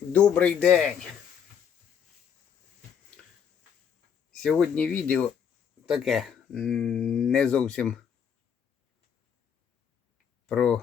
Добрий день. Сьогодні відео таке не зовсім про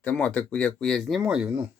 тематику, яку я знімаю, ну,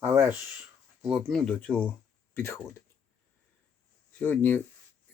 але ж плотну до цього підходить. Сьогодні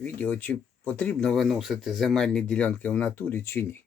відео, чи потрібно виносити земельні ділянки в натурі, чи ні.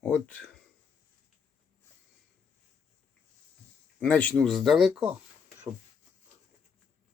От Начну здалека, щоб,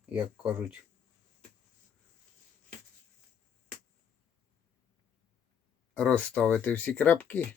як кажуть, розставити всі крапки.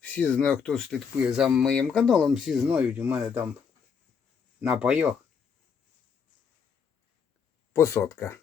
Всі знають, хто слідкує за моїм каналом, всі знають, у мене там на пайох посадка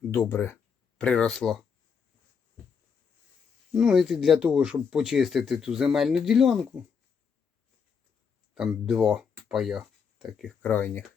добре приросло. Ну, і для того, щоб почистити ту земельну ділянку. Там два пая таких крайніх.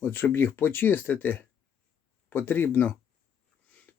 От щоб їх почистити, потрібно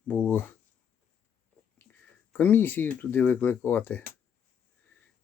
було комісію туди викликати.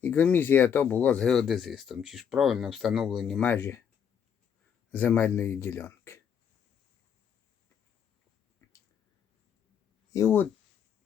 І комісія та була з геодезистом, чи ж правильно встановлені межі земельної ділянки. І от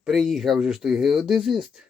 Приїхав же ж той геодезист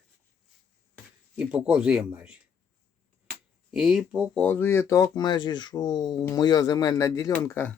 і показує межі. І показує так межі, що моя земельна ділянка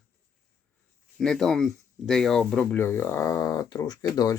не там, де я обробляю, а трошки далі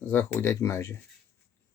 заходять межі.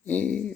І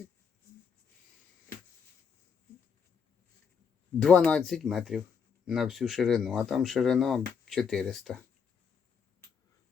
12 метрів на всю ширину, а там ширина 400.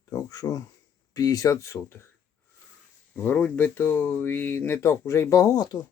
Так що 50 сотих. Вроді би то і не так вже й багато.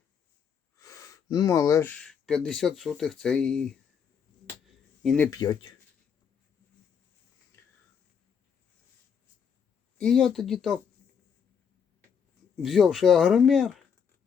Ну, але ж 50 сотих це і, і не 5. І я тоді так, взявши агромер,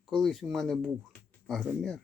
колись у мене був агромер.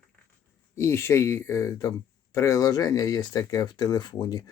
І ще й е, там приложення є таке в телефоні.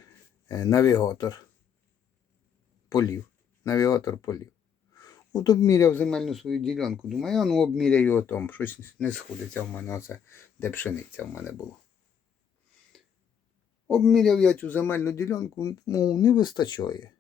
е, навігатор полів. Навігатор полів. От обміряв земельну свою ділянку. Думаю, я ну обміряю отом. Щось не сходиться в мене оце, де пшениця в мене було. Обміряв я цю земельну ділянку, ну, не вистачає.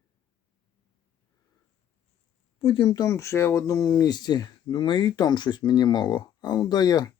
Потім там ще в одному місці, думаю, і там щось мені мало. А ну да я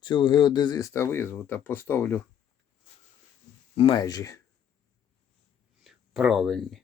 цього геодезиста визву та поставлю межі правильні.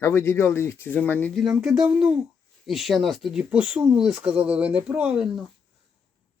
А виділяли їх ці земельні ділянки давно. І ще нас тоді посунули, сказали, ви неправильно.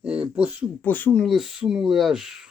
Е, Посунули, сунули аж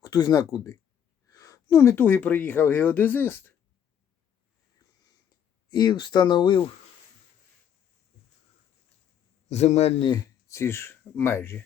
хтось зна куди. Ну, в ітогі приїхав геодезист і встановив земельні ці ж межі.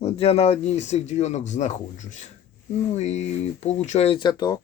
От я на одній з цих ділянок знаходжусь. Ну і виходить так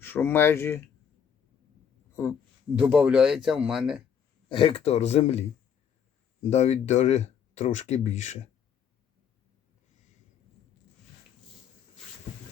що межі додається в мене гектар землі. Навіть даже трошки більше.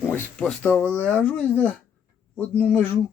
Ось поставили аж ось да, одну межу.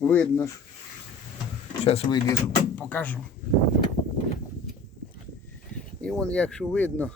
Видно ж. Зараз вилізу, покажу. І вон, якщо видно,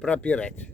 прапірець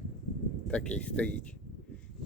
такий стоїть.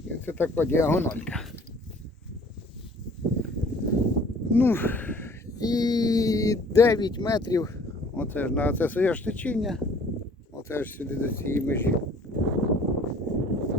І це така діагональка. Ну, і 9 метрів. Оце ж на це своє ж течіння. Оце ж сюди до цієї межі.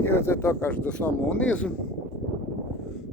І оце так аж до самого низу.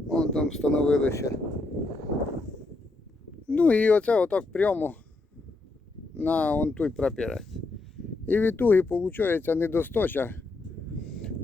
Вон там встановилися. Ну і оце отак прямо на он той прапірець. І в ітогі виходить недостача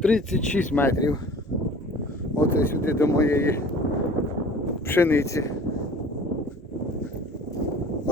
36 метрів. Оце сюди до моєї пшениці.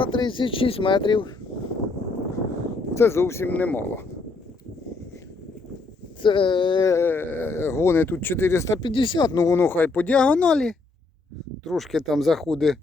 А 36 метрів це зовсім немало. Це е, гони тут 450, ну воно хай по діагоналі. Трошки там заходить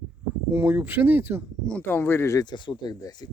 у мою пшеницю, ну там виріжеться сотих 10.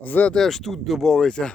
Зате ж тут додається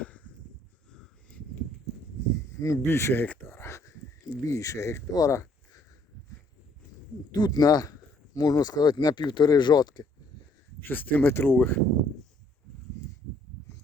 ну, більше гектара. Більше гектара. Тут на можна сказати, на півтори жодки шестиметрових.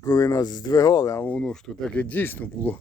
Коли нас здвигали, а воно ж тут таке дійсно було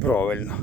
правильно.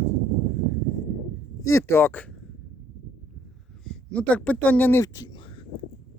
І так. Ну так питання не в тім.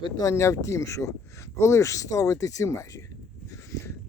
Питання в тім, що коли ж ставити ці межі?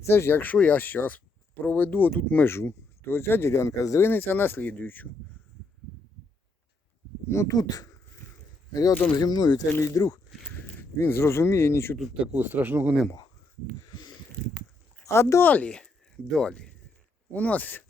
Це ж якщо я зараз проведу тут межу, то ця ділянка здвинеться на слідуючу. Ну тут рядом зі мною це мій друг. Він зрозуміє, нічого тут такого страшного нема. А далі, далі, у нас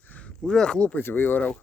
вже хлопець виорав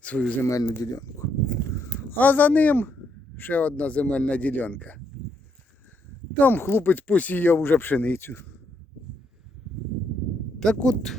свою земельну ділянку. А за ним ще одна земельна ділянка. Там хлопець посіяв уже пшеницю. Так от,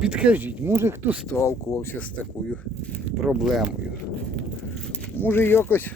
підкажіть, може хто сталкувався з такою проблемою? Може якось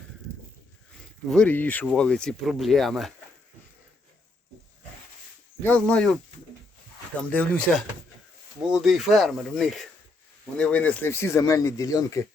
вирішували ці проблеми. Я знаю, там дивлюся, молодий фермер, в них вони винесли всі земельні ділянки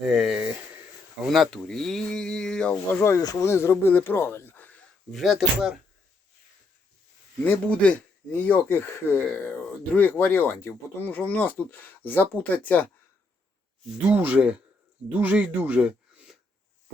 е, в натурі. І я вважаю, що вони зробили правильно. Вже тепер не буде ніяких е, других варіантів, тому що в нас тут запутаться дуже, дуже і дуже.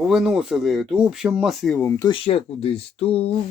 Повиносили то общим масивом, то ще кудись, то.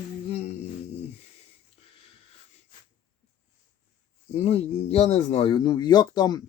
Ну, я не знаю. Ну, як там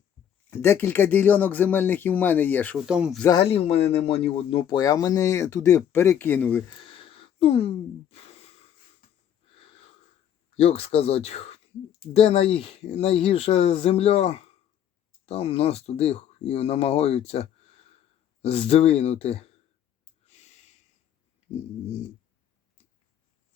декілька ділянок земельних і в мене є, що там взагалі в мене нема ні одного поя, а мене туди перекинули. Ну, як сказати, де най, найгірша земля, там нас туди і намагаються здвинути.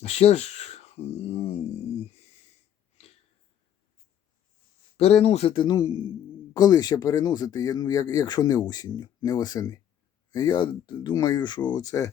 Ще ж ну, переносити, ну, коли ще переносити, ну, як, якщо не осінню, не восени. Я думаю, що це.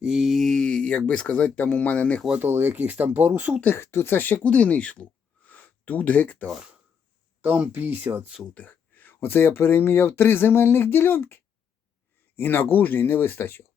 І, як би сказати, там у мене не хватало якихось там пару сутих, то це ще куди не йшло. Тут гектар, там 50 сутих. Оце я переміряв три земельних ділянки. І на кожній не вистачало.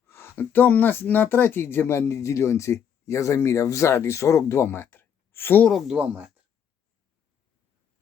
Там на, на третій земельній ділянці я заміряв взагалі 42 метри. 42 метри.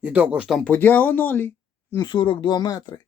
І також там по діагоналі, ну 42 метри.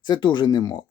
Це теж немало.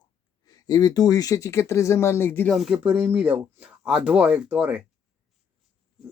І від того ще тільки три земельних ділянки переміряв, а 2 гектари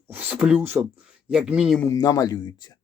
з плюсом, як мінімум, намалюються.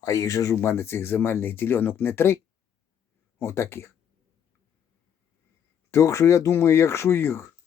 А їх же ж у мене цих земельних ділянок не три. Отаких. Так що я думаю, якщо їх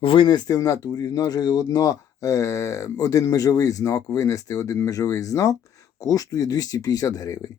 винести в натурі, нас е, один межовий знак, винести один межовий знак коштує 250 гривень.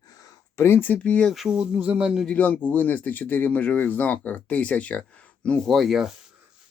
В принципі, якщо одну земельну ділянку винести 4 межових знака, тисяча, ну хай я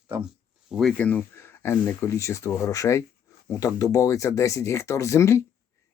там викину енне кількість грошей, ну так додається 10 гектар землі,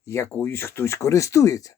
якоюсь хтось користується.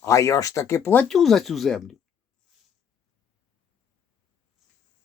А я ж таки платю за цю землю.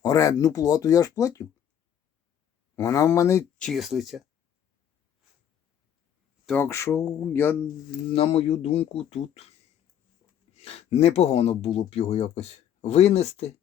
Орендну плату я ж платю. Вона в мене числиться. Так що я, на мою думку, тут непогано було б його якось винести.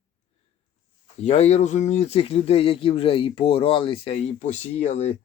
Я і розумію цих людей, які вже і пооралися, і посіяли.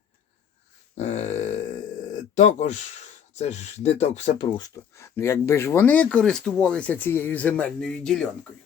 Е, також це ж не так все просто. Ну, якби ж вони користувалися цією земельною ділянкою,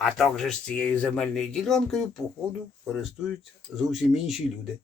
а також ж цією земельною ділянкою, походу, користуються зовсім інші люди.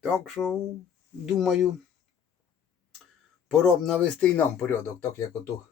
Так що, думаю, пора б навести й нам порядок, так як ото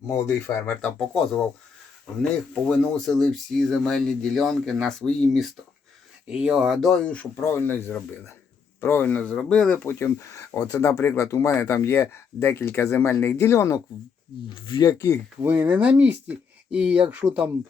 молодий фермер там показував. В них повиносили всі земельні ділянки на свої міста. І я гадаю, що правильно й зробили. Правильно зробили. Потім, оце, наприклад, у мене там є декілька земельних ділянок, в яких вони не на місці. І якщо там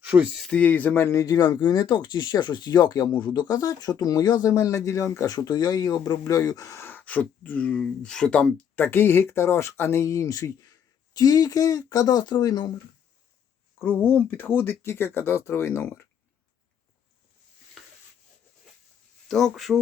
щось з тією земельною ділянкою не так, чи ще щось, як я можу доказати, що то моя земельна ділянка, що то я її обробляю, що, що там такий гектараж, а не інший. Тільки кадастровий номер. Кругом підходить тільки кадастровий номер. Так що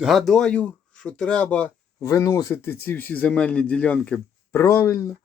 гадаю, що треба виносити ці всі земельні ділянки правильно,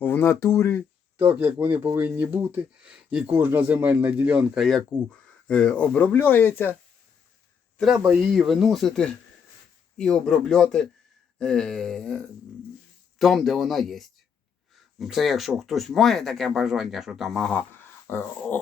в натурі, так як вони повинні бути. І кожна земельна ділянка, яку е, обробляється, треба її виносити і обробляти е, там, де вона є. Це якщо хтось має таке бажання, що там ага, е,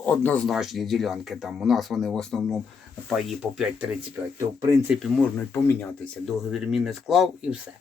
однозначні ділянки, там у нас вони в основному паї по 5,35, то в принципі можна помінятися. Договір міни склав і все.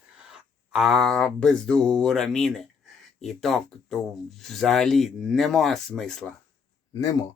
А без договору міни і так, то взагалі нема смисла. Нема.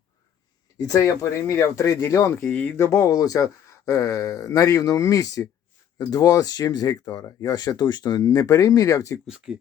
І це я переміряв три ділянки і додавалося е, на рівному місці два з чимсь гектара. Я ще точно не переміряв ці куски.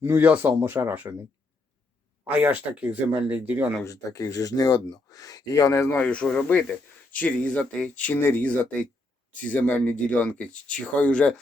Ну я сам ошарашений. А я ж таких земельних ділянок таких же ж не одно. І я не знаю, що робити, чи різати, чи не різати ці земельні ділянки, чи- хай уже.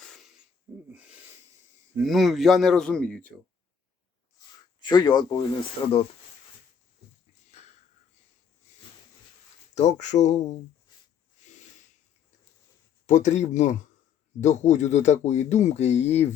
Ну, я не розумію цього. Що я повинен страдати? Так що потрібно доходжу до такої думки, і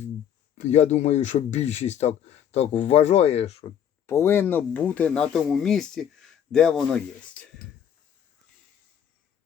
я думаю, що більшість так, так вважає, що повинно бути на тому місці, де воно є.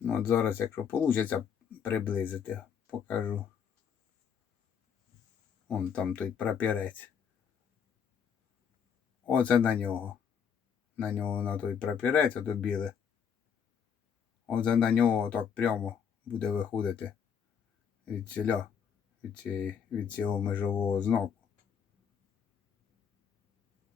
Ну, от зараз, якщо вийде приблизити, покажу. Вон там той прапірець. Оце на нього. На нього на той прапірець, ото біле. Оце на нього так прямо буде виходити від ціля, від, цієї, від цього межового знаку.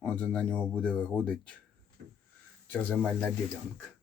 Оце на нього буде виходити ця земельна ділянка.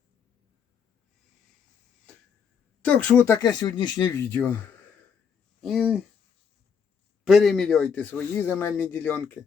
Так що таке сьогоднішнє відео. І переміряйте свої земельні ділянки.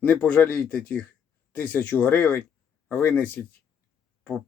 Не пожалійте тих тисячу гривень, винесіть по,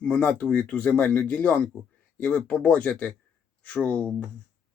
на ту, ту земельну ділянку, і ви побачите, що в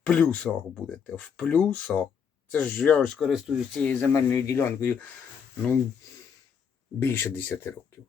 плюсах будете. В плюсах. Це ж я ж користуюсь цією земельною ділянкою ну, більше 10 років.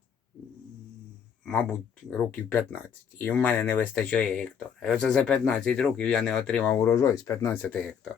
Мабуть, років 15. І в мене не вистачає гектар. І оце за 15 років я не отримав урожай з 15 гектар.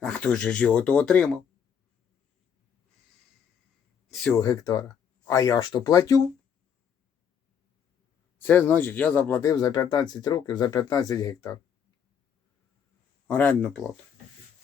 А хто ж його то отримав? Всього гектара. А я ж то платю. Це значить, я заплатив за 15 років за 15 гектар. Орендну плату.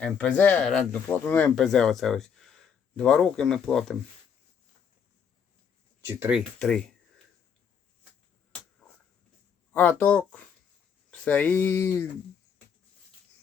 МПЗ, орендну плату. Ну, МПЗ оце ось. Два роки ми платимо. Чи три, три. А так, все. І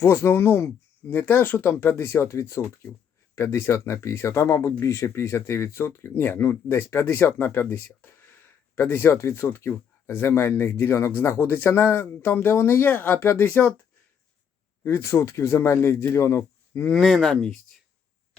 в основному не те, що там 50%, 50 на 50, а мабуть більше 50%. Ні, ну десь 50 на 50. 50% земельних ділянок знаходиться на там, де вони є, а 50% земельних ділянок не на місці.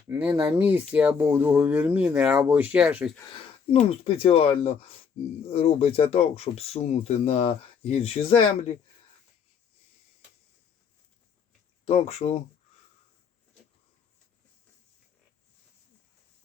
Не на місці, або в договір міни, або ще щось. Ну, спеціально робиться так, щоб сунути на гірші землі. Так що,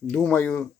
думаю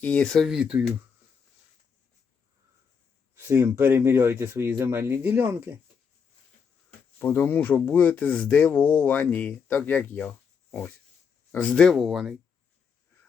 і совітую всім переміряйте свої земельні ділянки, тому що будете здивовані, так як я. Ось. Здивований.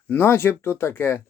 Начебто таке.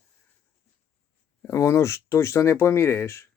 Воно ж точно не поміряєш.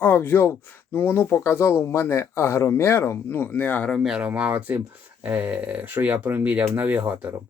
А взяв, ну воно показало в мене агромером, ну не агромером, а оцим, е, що я проміряв навігатором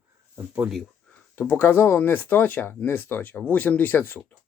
полів. То показало нестача, нестача 80 суток.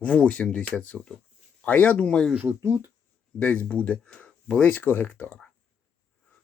80 суток. А я думаю, що тут десь буде близько гектара.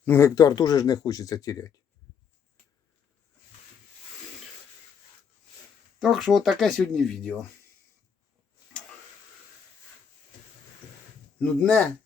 Ну, гектар теж ж не хочеться тіряти. Так що таке сьогодні відео. Нудне,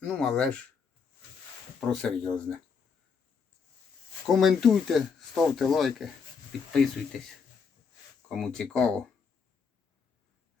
ну але ж про серйозне. Коментуйте, ставте лайки, підписуйтесь. Кому цікаво.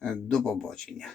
Е, До побачення.